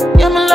You're my